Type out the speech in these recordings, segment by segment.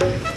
you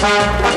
Thank